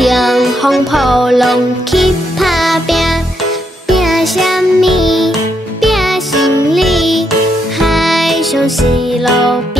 乘风破浪去打拼，拼什么？拼胜利，海上丝路。